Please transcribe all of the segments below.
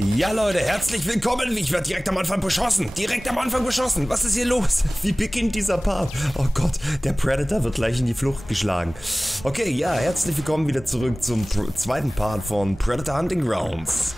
Ja Leute, herzlich willkommen. Ich werde direkt am Anfang beschossen. Direkt am Anfang beschossen. Was ist hier los? Wie beginnt dieser Part? Oh Gott, der Predator wird gleich in die Flucht geschlagen. Okay, ja, herzlich willkommen wieder zurück zum zweiten Part von Predator Hunting Grounds.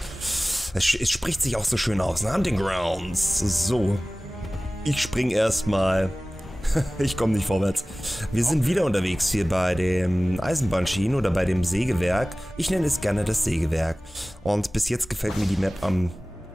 Es, es spricht sich auch so schön aus, ne? Hunting Grounds. So, ich spring erstmal ich komme nicht vorwärts. Wir sind wieder unterwegs hier bei dem Eisenbahnschienen oder bei dem Sägewerk. Ich nenne es gerne das Sägewerk. Und bis jetzt gefällt mir die Map am,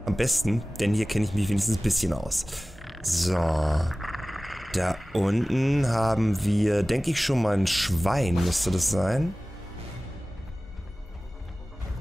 am besten, denn hier kenne ich mich wenigstens ein bisschen aus. So. Da unten haben wir, denke ich, schon mal ein Schwein, müsste das sein.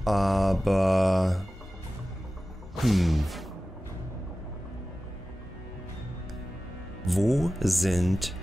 Aber... Hm... Wo sind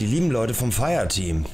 die lieben Leute vom Fireteam?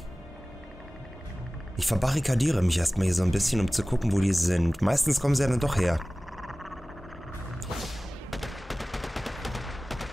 Ich verbarrikadiere mich erstmal hier so ein bisschen, um zu gucken, wo die sind. Meistens kommen sie ja dann doch her.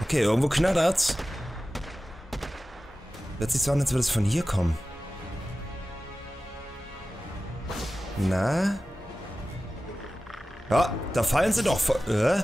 Okay, irgendwo knattert's. Hört sich so an, als würde es von hier kommen. Na? Ja, da fallen sie doch. Äh?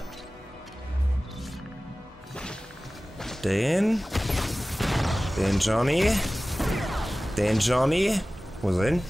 Den. Den Johnny. Den Johnny. Wo sind?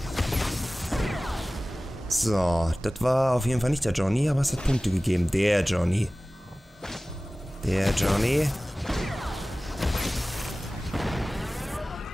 So, das war auf jeden Fall nicht der Johnny, aber es hat Punkte gegeben. Der Johnny. Der Johnny.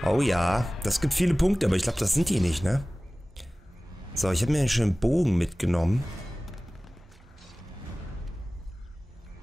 Oh ja, das gibt viele Punkte, aber ich glaube, das sind die nicht, ne? So, ich habe mir einen schönen Bogen mitgenommen.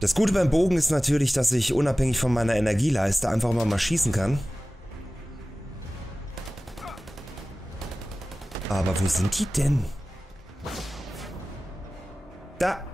Das Gute beim Bogen ist natürlich, dass ich unabhängig von meiner Energieleiste einfach immer mal schießen kann. Aber wo sind die denn? Da.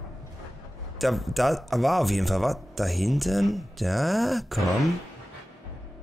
Da, da war auf jeden Fall was. Da hinten. Da, komm.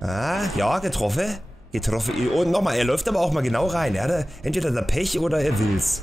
Ah, ja, getroffen. Getroffen. Und nochmal, er läuft aber auch mal genau rein. Er hat entweder der Pech oder er will's.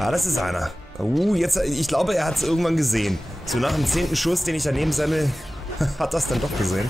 Ah, das ist einer. Uh, jetzt, ich glaube, er hat es irgendwann gesehen. So nach dem zehnten Schuss, den ich daneben sammle, hat das dann doch gesehen.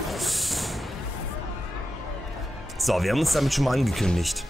So, wir haben uns damit schon mal angekündigt.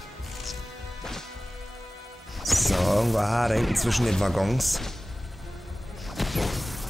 So, irgendwo ah, da hinten zwischen den Waggons.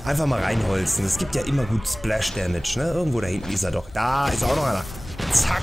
Einfach mal reinholzen. Es gibt ja immer gut Splash Damage, ne? Irgendwo da hinten ist er doch. Da ist auch noch einer. Zack.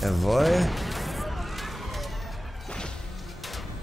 Jawohl.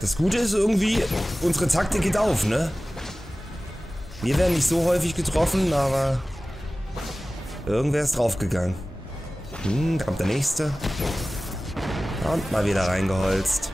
Das Gute ist irgendwie, unsere Taktik geht auf, ne? Wir werden nicht so häufig getroffen, aber irgendwer ist draufgegangen. Hm, da kommt der nächste. Und mal wieder reingeholzt.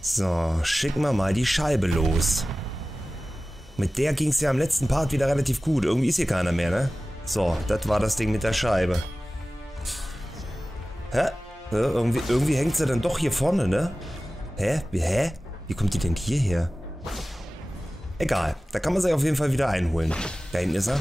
So, schicken wir mal die Scheibe los. Mit der ging es ja im letzten Part wieder relativ gut. Irgendwie ist hier keiner mehr, ne? So, das war das Ding mit der Scheibe. Hä? Hä? Irgendwie, irgendwie hängt sie dann doch hier vorne, ne? Hä? Wie, hä? Wie kommt die denn hierher? Egal, da kann man sich auf jeden Fall wieder einholen. Da hinten ist er.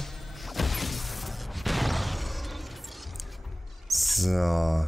So.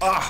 Ah!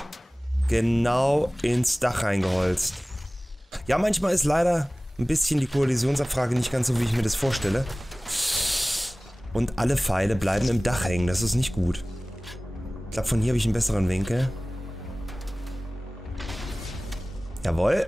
Genau ins Dach reingeholzt. Ja, manchmal ist leider ein bisschen die Koalitionsabfrage nicht ganz so, wie ich mir das vorstelle. Und alle Pfeile bleiben im Dach hängen. Das ist nicht gut. Ich glaube, von hier habe ich einen besseren Winkel. Jawohl.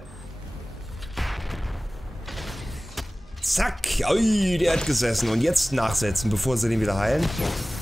Zack. Ui, der hat gesessen. Und jetzt nachsetzen, bevor sie den wieder heilen.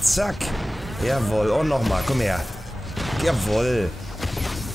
Zack. Jawohl. Und nochmal. Komm her. Jawohl.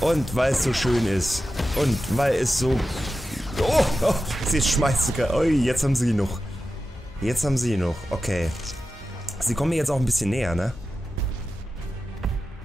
Und weil es so schön ist. Und weil es so Oh, oh sie schmeißt sogar. Ui, jetzt haben sie noch. Jetzt haben sie noch. Okay. Sie kommen mir jetzt auch ein bisschen näher, ne?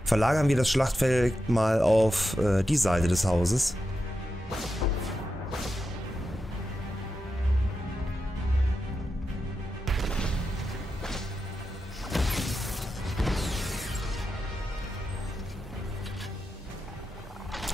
Verlagern wir das Schlachtfeld mal auf äh, die Seite des Hauses.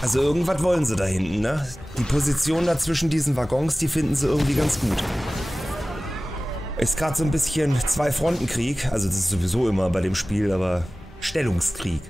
Also irgendwas wollen sie da hinten, ne? Die Position da zwischen diesen Waggons, die finden sie irgendwie ganz gut. Ist gerade so ein bisschen Zwei-Fronten-Krieg. Also das ist sowieso immer bei dem Spiel, aber Stellungskrieg.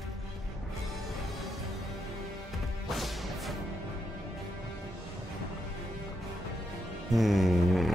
Hm.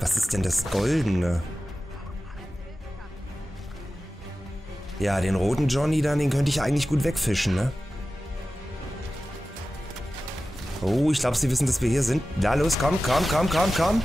Was ist denn das Goldene? Ja, den roten Johnny dann, den könnte ich eigentlich gut wegfischen, ne? Oh, ich glaube, sie wissen, dass wir hier sind. Da, los, komm, komm, komm, komm, komm.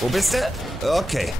Wo bist du? Okay.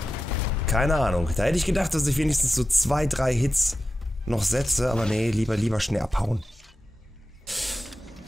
Keine Ahnung. Da hätte ich gedacht, dass ich wenigstens so zwei, drei Hits noch setze. Aber nee, lieber, lieber schnell abhauen.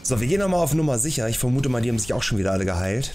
So, wir gehen nochmal auf Nummer sicher. Ich vermute mal, die haben sich auch schon wieder alle geheilt.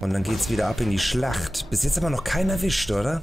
Und dann geht's wieder ab in die Schlacht. Bis jetzt aber noch keinen erwischt, oder?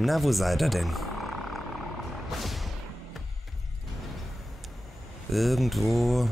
Na, wo seid ihr denn? Irgendwo...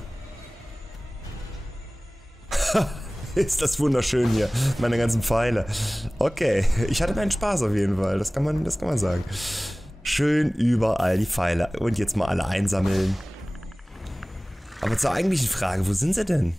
ist das wunderschön hier. Meine ganzen Pfeile. Okay, ich hatte meinen Spaß auf jeden Fall. Das kann man, das kann man sagen. Schön überall die Pfeile. Und jetzt mal alle einsammeln. Aber zur eigentlichen Frage, wo sind sie denn?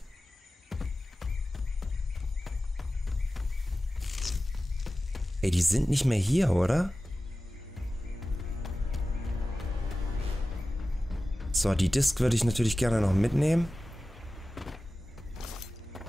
Ey, die sind nicht mehr hier, oder? So, die Disk würde ich natürlich gerne noch mitnehmen.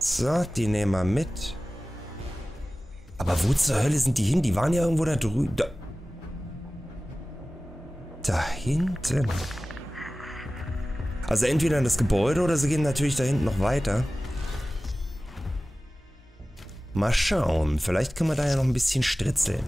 So, die nehmen wir mit. Aber wo zur Hölle sind die hin? Die waren ja irgendwo da drüben. Da, da hinten. Also entweder in das Gebäude oder sie gehen natürlich da hinten noch weiter. Mal schauen, vielleicht können wir da ja noch ein bisschen stritzeln.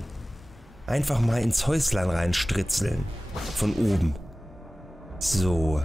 Einfach mal ins Häuslein rein stritzeln. Von oben. So.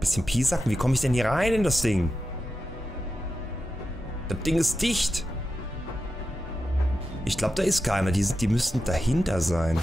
Bisschen piesacken, wie komme ich denn hier rein in das Ding? Das Ding ist dicht. Ich glaube, da ist keiner. Die, die müssten dahinter sein.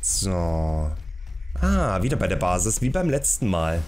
So. Ah, wieder bei der Basis, wie beim letzten Mal.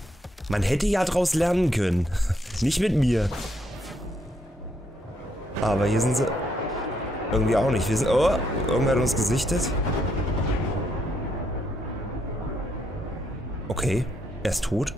Man hätte ja draus lernen können. nicht mit mir. Aber hier sind sie irgendwie auch nicht. Wir sind, oh, irgendwer hat uns gesichtet. Okay, er ist tot.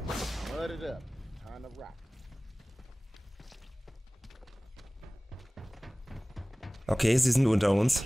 Okay, sie sind unter uns.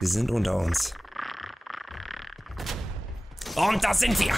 Sie sind unter uns. Und da sind wir.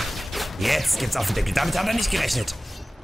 Jetzt geht's auf den Deckel. Damit hat er nicht gerechnet.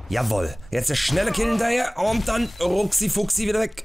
Jawohl. Jetzt der schnelle Kill hinterher und dann ruxi fuxi wieder weg.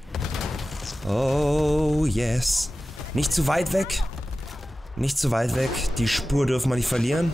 Oh, yes. Nicht zu weit weg. Nicht zu weit weg. Die Spur dürfen wir nicht verlieren.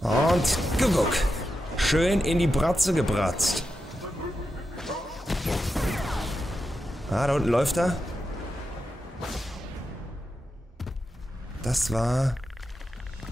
Und guck. Schön in die Bratze gebratzt. Ah, da unten läuft er. Das war...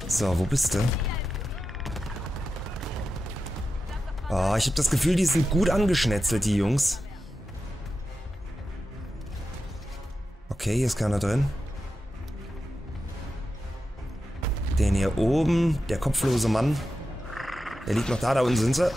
So, wo bist du? Oh, ich habe das Gefühl, die sind gut angeschnetzelt, die Jungs. Okay, hier ist keiner drin. Den hier oben, der kopflose Mann. Der liegt noch da, da unten sind sie.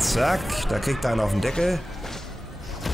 Zack, da kriegt er einen auf den Deckel.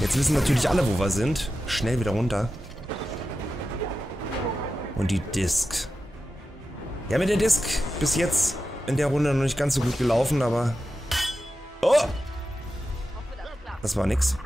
Jetzt wissen natürlich alle, wo wir sind. Schnell wieder runter. Und die Disc. Ja, mit der Disc bis jetzt in der Runde noch nicht ganz so gut gelaufen, aber... Das war nix.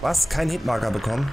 Was? Kein Hitmarker bekommen?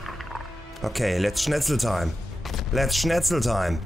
Okay, let's Schnetzel time. Let's Schnetzel time.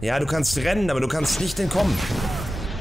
Ja, du kannst rennen, aber du kannst nicht entkommen.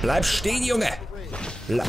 Bleib stehen, Junge! La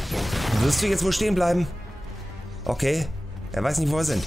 Wirst du jetzt wohl stehen bleiben? Okay. Er weiß nicht, wo wir sind.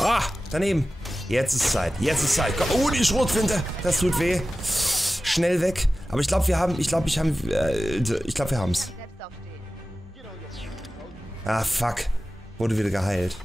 Ah, daneben. Jetzt ist Zeit. Jetzt ist Zeit. Oh, die Schrotflinte. Das tut weh. Schnell weg. Aber ich glaube, wir haben... Ich glaube, ich haben... Äh, ich glaube, wir haben's. Ah, fuck. Wurde wieder geheilt.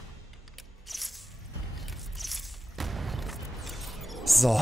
So.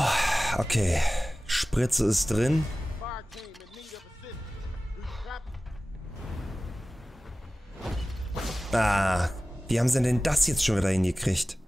Okay. Spritze ist drin. Ah. Wie haben sie denn das jetzt schon wieder hingekriegt?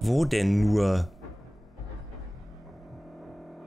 Wo denn nur?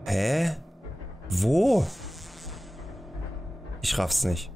Hä? Wo? Ich raff's nicht.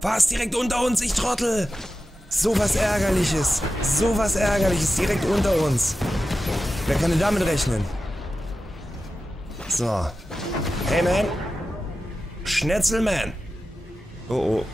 Was? Direkt unter uns, ich Trottel! So was Ärgerliches. So was Ärgerliches direkt unter uns. Wer kann denn damit rechnen? So. Hey, man. Schnetzelman. Oh, oh.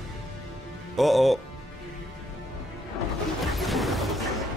Oh, oh.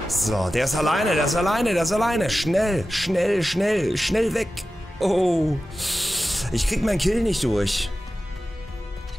So, der ist alleine, der ist alleine, der ist alleine. Schnell, schnell, schnell, schnell weg. Oh. Ich krieg meinen Kill nicht durch.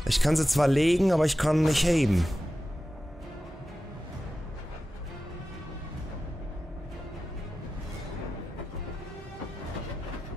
Ich kann sie zwar legen, aber ich kann nicht heben.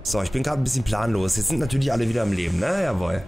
So, ich bin gerade ein bisschen planlos. Jetzt sind natürlich alle wieder im Leben, ne? Jawohl.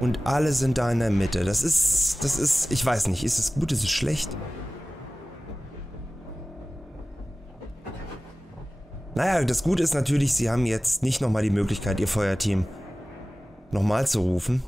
Und alle sind da in der Mitte. Das ist, das ist, ich weiß nicht, ist es gut, ist es schlecht? Naja, das Gute ist natürlich, sie haben jetzt nicht nochmal die Möglichkeit, ihr Feuerteam nochmal zu rufen.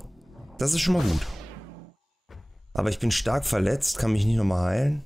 Das ist schon mal gut. Aber ich bin stark verletzt, kann mich nicht nochmal heilen.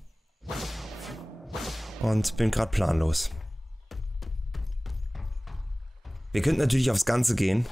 Und bin gerade planlos. Wir könnten natürlich aufs Ganze gehen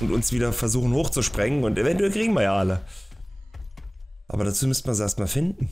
und uns wieder versuchen hochzusprengen und eventuell kriegen wir ja alle. Aber dazu müsste man es erstmal finden.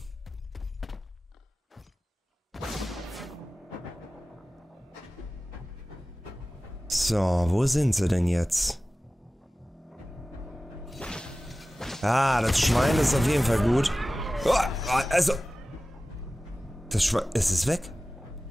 So, wo sind sie denn jetzt? Ah, das Schwein ist auf jeden Fall gut. Oh, also... Das Schwein... Es ist weg.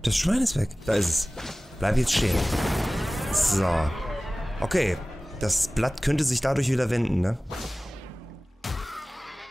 Das Schwein ist weg. Da ist es. Bleib jetzt stehen. So. Okay. Das Blatt könnte sich dadurch wieder wenden, ne?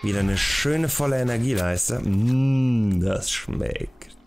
Wieder eine schöne volle Energieleiste. Mmm, das schmeckt.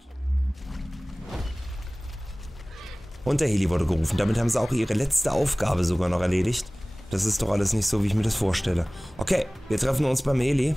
Und der Heli wurde gerufen. Damit haben sie auch ihre letzte Aufgabe sogar noch erledigt. Das ist doch alles nicht so, wie ich mir das vorstelle. Okay, wir treffen uns beim Heli.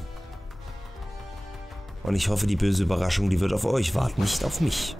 Und ich hoffe, die böse Überraschung, die wird auf euch warten, nicht auf mich.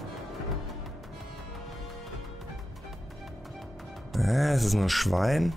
Äh, ist das nur ein Schwein?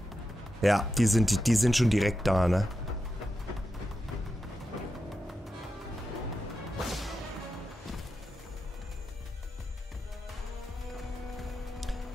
Ja, die sind, die sind schon direkt da, ne?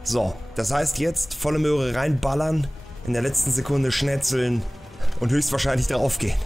So, das heißt jetzt volle Möhre reinballern, in der letzten Sekunde schnetzeln und höchstwahrscheinlich draufgehen.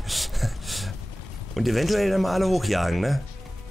und eventuell dann mal alle hochjagen, ne?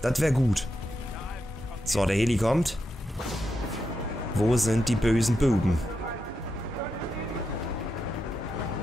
Das wäre gut. So, der Heli kommt. Wo sind die bösen Buben?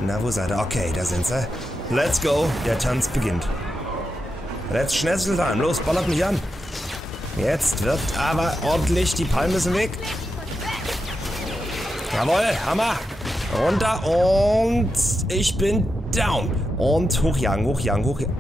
Na, wo seid ihr? Okay, da sind sie. Let's go. Der Tanz beginnt. Let's schnetzel time. Los, ballert mich an. Jetzt wird aber ordentlich die Palme im Weg. Jawohl, Hammer. Runter und ich bin down. Und hochjagen, hochjagen, hochjagen.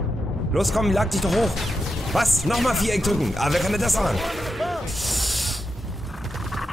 Los, komm, lag dich doch hoch. Was? Nochmal Viereck drücken. Ah, wer kann denn das an?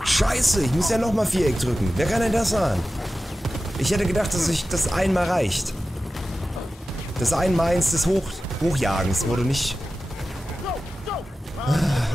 Scheiße, ich muss ja nochmal Viereck drücken. Wer kann denn das an? Ich hätte gedacht, dass ich das einmal reicht. Das Einmals des Hoch Hochjagens wurde nicht...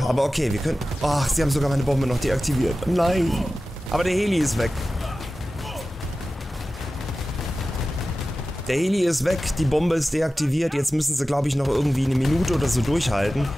Aber okay, wir können... Ach, sie haben sogar meine Bombe noch deaktiviert. Nein. Aber der Heli ist weg. Heli ist weg, die Bombe ist deaktiviert. Jetzt müssen sie, glaube ich, noch irgendwie eine Minute oder so durchhalten.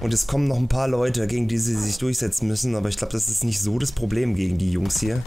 Und es kommen noch ein paar Leute, gegen die sie sich durchsetzen müssen. Aber ich glaube, das ist nicht so das Problem gegen die Jungs hier.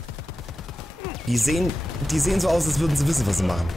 Die sehen, die sehen so aus, als würden sie wissen, was sie machen.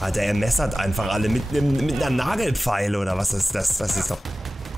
Alter, er messert einfach alle mit, mit einer Nagelpfeile oder was ist das? Das ist doch...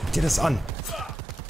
Guck dir das an.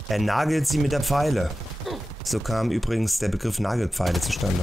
Er nagelt sie mit der Pfeile. So kam übrigens der Begriff Nagelpfeile zustande.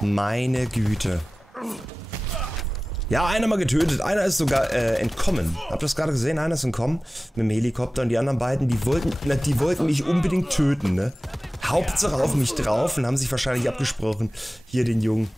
Meine Güte. Ja, einer mal getötet. Einer ist sogar äh, entkommen. Habt ihr das gerade gesehen? Einer ist entkommen mit dem Helikopter und die anderen beiden, die wollten, na, die wollten mich unbedingt töten, ne? Hauptsache auf mich drauf und haben sich wahrscheinlich abgesprochen. Hier den Jungen.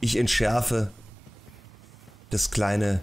Ich entschärfe das kleine,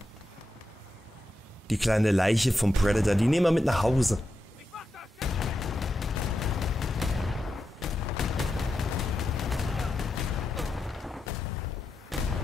die kleine Leiche vom Predator. Die nehmen wir mit nach Hause.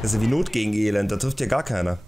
Das ist ja wie Not gegen Elend, da trifft ja gar keiner.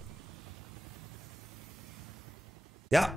Ja.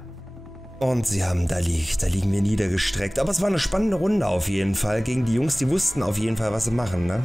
Und sie haben, da liegt, da liegen wir niedergestreckt. Aber es war eine spannende Runde auf jeden Fall. Gegen die Jungs, die wussten auf jeden Fall, was sie machen, ne?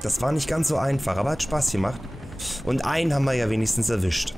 Das war nicht ganz so einfach, aber hat Spaß gemacht. Und einen haben wir ja wenigstens erwischt.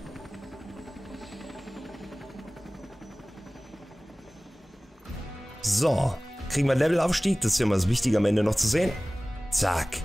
So, kriegen wir Levelaufstieg, das ist ja immer das Wichtige am Ende noch zu sehen. Zack.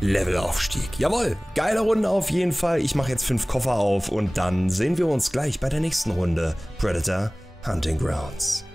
Levelaufstieg. Jawohl, geile Runde auf jeden Fall. Ich mache jetzt fünf Koffer auf und dann sehen wir uns gleich bei der nächsten Runde. Predator Hunting Grounds.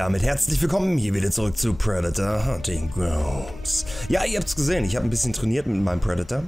Damit herzlich willkommen hier wieder zurück zu Predator Hunting Grounds. Ja, ihr habt es gesehen, ich habe ein bisschen trainiert mit meinem Predator.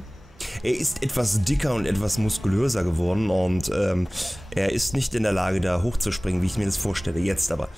Er ist etwas dicker und etwas muskulöser geworden und ähm, er ist nicht in der Lage da hochzuspringen, wie ich mir das vorstelle, jetzt aber.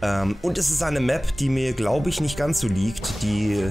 Ähm, und es ist eine Map, die mir glaube ich nicht ganz so liegt, die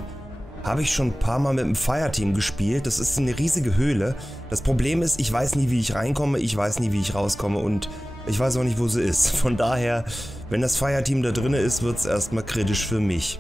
habe ich schon ein paar Mal mit dem Fireteam gespielt. Das ist eine riesige Höhle. Das Problem ist, ich weiß nie, wie ich reinkomme, ich weiß nie, wie ich rauskomme und ich weiß auch nicht, wo sie ist. Von daher, wenn das Fireteam da drin ist, wird es erstmal kritisch für mich.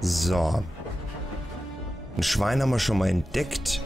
So. Ein Schwein haben wir schon mal entdeckt.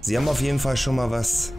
Sie haben auf jeden Fall schon mal was,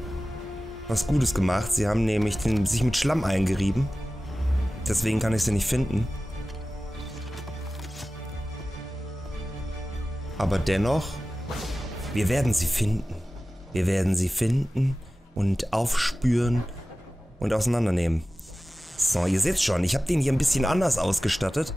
was Gutes gemacht. Sie haben nämlich den, sich mit Schlamm eingerieben. Deswegen kann ich sie nicht finden. Aber dennoch, wir werden sie finden. Wir werden sie finden und aufspüren und auseinandernehmen. So, ihr seht schon, ich habe den hier ein bisschen anders ausgestattet.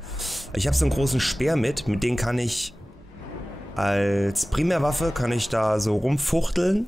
Ich habe so einen großen Speer mit, mit dem kann ich als Primärwaffe kann ich da so rumfuchteln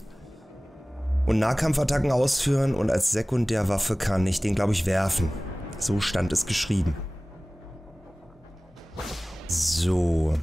und Nahkampfattacken ausführen und als Sekundärwaffe kann ich den, glaube ich, werfen. So stand es geschrieben. So.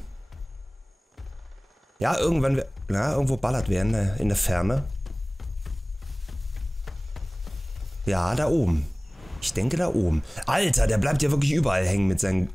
Ja, irgendwann, na, irgendwo ballert werden in der Ferne. Ja, da oben. Ich denke da oben. Alter, der bleibt ja wirklich überall hängen mit seinen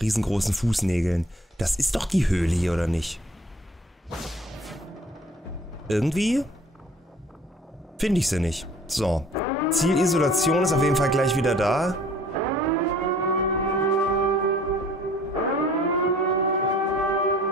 riesengroßen Fußnägeln. Das ist doch die Höhle hier, oder nicht? Irgendwie finde ich sie nicht. So. Zielisolation ist auf jeden Fall gleich wieder da.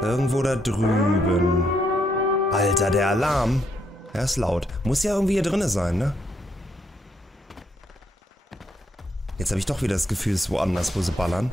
Irgendwo da drüben. Alter, der Alarm. Er ist laut. Muss ja irgendwie hier drinne sein, ne? Jetzt habe ich doch wieder das Gefühl, es ist woanders, wo sie ballern.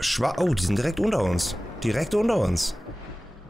Schwa oh, die sind direkt unter uns. Direkt unter uns.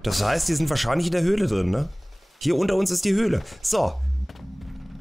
Das heißt, die sind wahrscheinlich in der Höhle drin, ne? Hier unter uns ist die Höhle. So.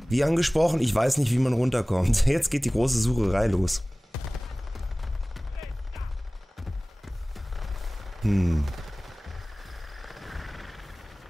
Wie angesprochen, ich weiß nicht, wie man runterkommt. Jetzt geht die große Sucherei los. Hm.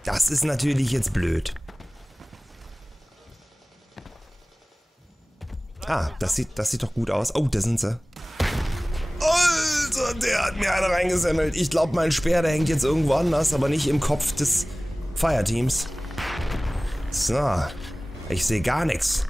Das ist natürlich jetzt blöd. Ah, das sieht, das sieht doch gut aus. Oh, da sind sie. Alter, der hat mir eine reingesammelt. Ich glaube, mein Speer, der hängt jetzt irgendwo anders, aber nicht im Kopf des Fireteams. So. Ich sehe gar nichts.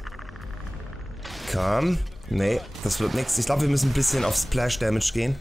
Komm. Nee, das wird nichts. Ich glaube, wir müssen ein bisschen auf Splash Damage gehen.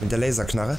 Mit der Laserknarre.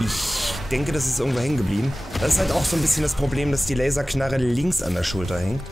Ich denke, das ist irgendwo hängen geblieben. Das ist halt auch so ein bisschen das Problem, dass die Laserknarre links an der Schulter hängt.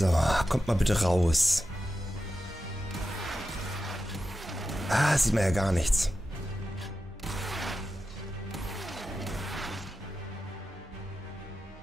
So, kommt mal bitte raus. Ah, sieht man ja gar nichts.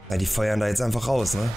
Ja, die feuern da jetzt einfach raus, ne?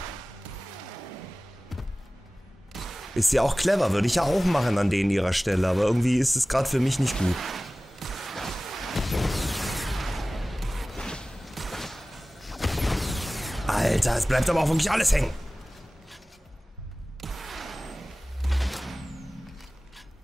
Ist ja auch clever, würde ich ja auch machen an denen ihrer Stelle, aber irgendwie ist es gerade für mich nicht gut. Alter, es bleibt aber auch wirklich alles hängen.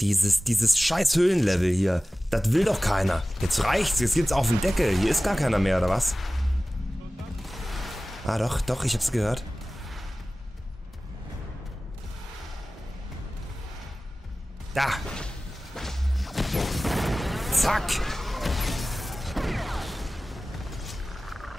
Dieses, dieses scheiß Höhlenlevel hier, das will doch keiner. Jetzt reicht's, jetzt geht's auf den Deckel. Hier ist gar keiner mehr, oder was? Ah, doch, doch, ich hab's gehört. Da. Zack.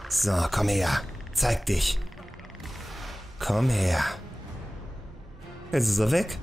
So, komm her. Zeig dich. Komm her. Jetzt ist er weg.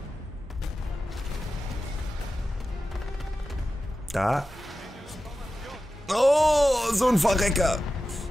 Da. Oh, so ein Verrecker.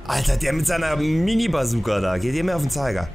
Alter, der mit seiner Mini-Bazooka da. Geht ihr mir auf den Zeiger.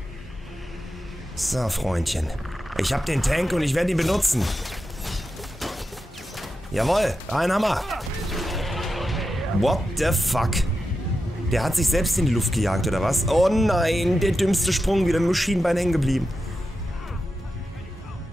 So, Freundchen. Ich hab den Tank und ich werde ihn benutzen. Jawohl, ein Hammer. What the fuck? Der hat sich selbst in die Luft gejagt, oder was? Oh nein, der dümmste Sprung, wieder im Maschinenbein hängen geblieben.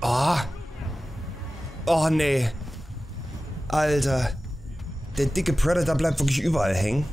Oh. Oh nee. Alter. Der dicke Predator bleibt wirklich überall hängen.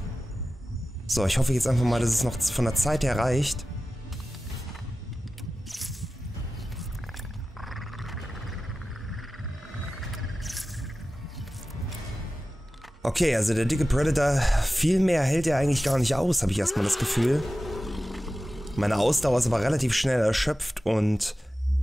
So, ich hoffe jetzt einfach mal, dass es noch von der Zeit her reicht. Okay, also der dicke Predator, viel mehr hält er eigentlich gar nicht aus, habe ich erstmal das Gefühl. Meine Ausdauer ist aber relativ schnell erschöpft und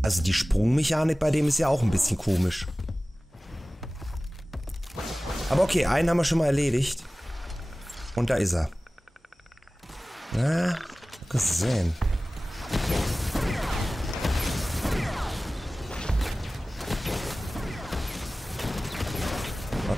also die Sprungmechanik bei dem ist ja auch ein bisschen komisch. Aber okay, einen haben wir schon mal erledigt. Und da ist er. Na, gesehen.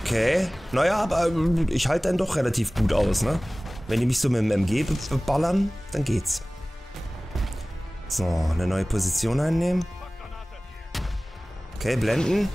Okay. Naja, aber ähm, ich halte dann doch relativ gut aus, ne? Wenn die mich so mit dem MG ballern, dann geht's. So, eine neue Position einnehmen. Okay, blenden.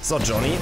So, Johnny.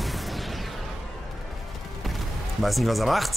Weiß nicht, was er macht.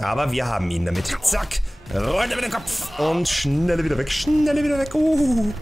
Aber wir haben ihn damit. Zack. Runter mit dem Kopf. Und schnell wieder weg. Schnell wieder weg. Uh.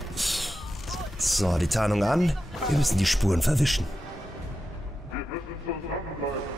So, die Tarnung an. Wir müssen die Spuren verwischen.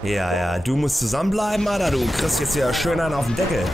Ja, ja, du musst zusammenbleiben, Alter. Du kriegst jetzt hier schön einen auf den Deckel.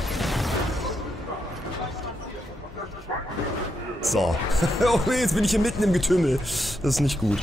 So. oh, jetzt bin ich hier mitten im Getümmel. Das ist nicht gut.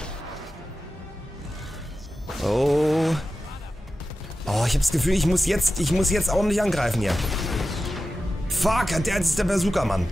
Oh, ich habe das Gefühl, ich muss jetzt, ich muss jetzt ordentlich angreifen hier. Fuck, der ist der Bazooka-Mann.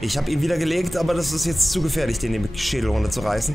Ich habe ihn wieder gelegt, aber das ist jetzt zu gefährlich, den den Schädel runterzureißen.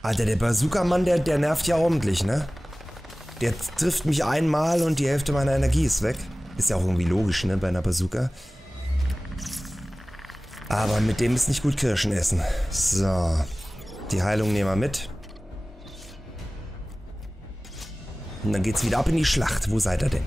Alter, der Bazooka-Mann, der, der nervt ja ordentlich, ne? Der trifft mich einmal und die Hälfte meiner Energie ist weg. Ist ja auch irgendwie logisch, ne, bei einer Bazooka. Aber mit dem ist nicht gut Kirschen essen. So. Die Heilung nehmen wir mit. Und dann geht's wieder ab in die Schlacht. Wo seid ihr denn?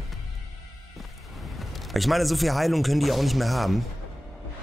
Ich meine, so viel Heilung können die ja auch nicht mehr haben.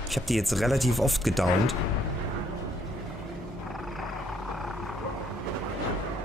Ich habe die jetzt relativ oft gedownt.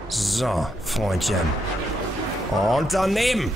So, Freundchen. Und daneben.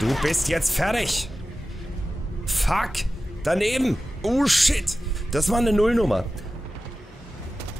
Du bist jetzt fertig. Fuck. Daneben. Oh shit. Das war eine Nullnummer.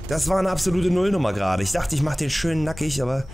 Das war eine absolute Nullnummer gerade. Ich dachte, ich mache den schön nackig, aber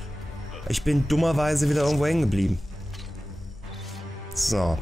ich bin dummerweise wieder irgendwo hängen geblieben. So.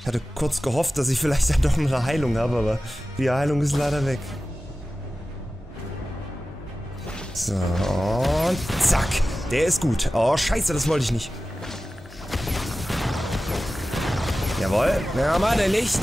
Ich hatte kurz gehofft, dass ich vielleicht dann doch eine Heilung habe, aber die Heilung ist leider weg. So, und zack. Der ist gut. Oh, scheiße, das wollte ich nicht. Jawohl. Ja, mal, der Licht.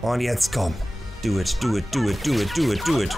Und jetzt komm. Do it, do it, do it, do it, do it, do it.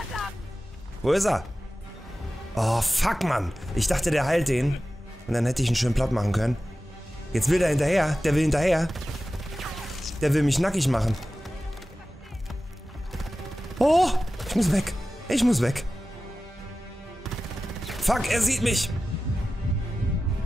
Wo ist er? Oh, fuck, Mann. Ich dachte, der heilt den. Und dann hätte ich ihn schön platt machen können. Jetzt will der hinterher. Der will hinterher. Der will mich nackig machen. Oh, ich muss weg. Ich muss weg. Fuck, er sieht mich.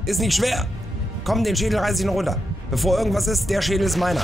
Ist nicht schwer. Komm, den Schädel reiße ich noch runter. Bevor irgendwas ist, der Schädel ist meiner.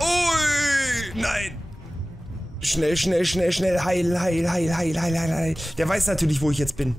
Ui, nein. Schnell, schnell, schnell, schnell. Heil, heil, heil, heil, heil, heil, heil. Der weiß natürlich, wo ich jetzt bin.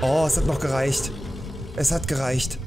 Oh, es hat noch gereicht. Es hat gereicht.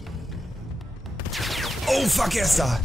Oh, fuck, er ist da.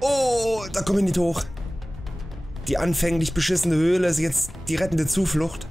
Oh, da komme ich nicht hoch. Die anfänglich beschissene Höhle ist jetzt die rettende Zuflucht.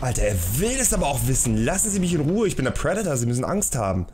Alter, er will es aber auch wissen. Lassen Sie mich in Ruhe. Ich bin der Predator. Sie müssen Angst haben.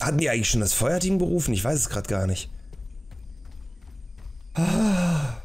Hatten die eigentlich schon das Feuerteam berufen? Ich weiß es gerade gar nicht. Ah.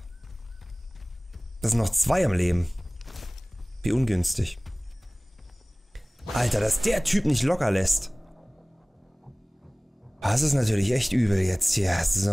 Das sind noch zwei am Leben. Wie ungünstig. Alter, dass der Typ nicht locker lässt. Das ist natürlich echt übel jetzt hier. So.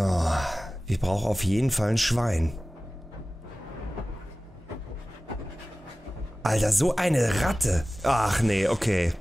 Wir brauchen auf jeden Fall ein Schwein. Alter, so eine Ratte. Ach nee, okay.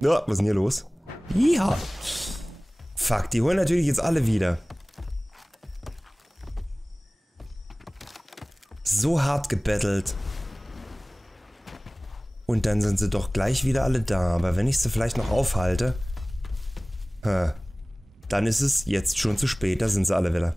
Ja, was ist denn hier los? Ja. Fuck, die holen natürlich jetzt alle wieder. So hart gebettelt. Und dann sind sie doch gleich wieder alle da. Aber wenn ich sie vielleicht noch aufhalte, hä, dann ist es jetzt schon zu spät. Da sind sie alle wieder.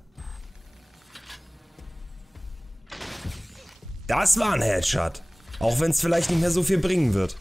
Das war ein Headshot. Auch wenn es vielleicht nicht mehr so viel bringen wird.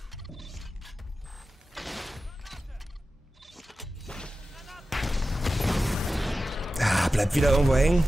Ah, bleibt wieder irgendwo hängen.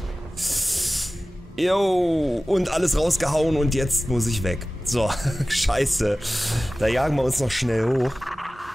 Jo, und alles rausgehauen und jetzt muss ich weg. So, scheiße. Da jagen wir uns noch schnell hoch.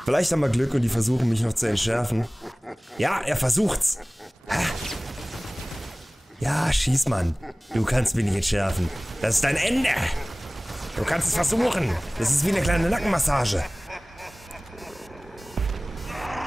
Vielleicht haben wir Glück und die versuchen mich noch zu entschärfen. Ja, er versucht's. Ja, schieß, Mann. Du kannst mich nicht entschärfen. Das ist dein Ende. Du kannst es versuchen. Das ist wie eine kleine Nackenmassage.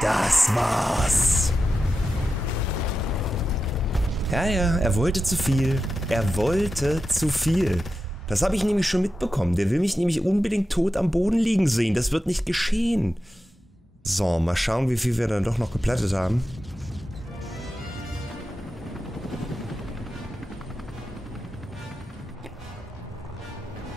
Das war's. Ja, ja, er wollte zu viel. Er wollte zu viel. Das habe ich nämlich schon mitbekommen. Der will mich nämlich unbedingt tot am Boden liegen sehen. Das wird nicht geschehen. So, mal schauen, wie viel wir dann doch noch geplattet haben.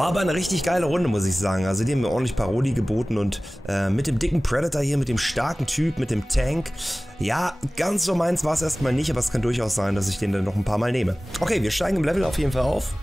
War aber eine richtig geile Runde, muss ich sagen. Also die haben mir ordentlich Parodie geboten und äh, mit dem dicken Predator hier, mit dem starken Typ, mit dem Tank. Ja, ganz so meins war es erstmal nicht, aber es kann durchaus sein, dass ich den dann noch ein paar Mal nehme. Okay, wir steigen im Level auf jeden Fall auf.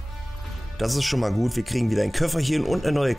Das ist schon mal gut. Wir kriegen wieder ein Köfferchen und eine neue,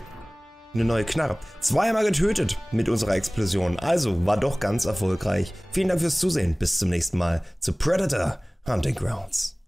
eine neue Knarre. Zweimal getötet mit unserer Explosion. Also war doch ganz erfolgreich. Vielen Dank fürs Zusehen. Bis zum nächsten Mal zu Predator Hunting Grounds.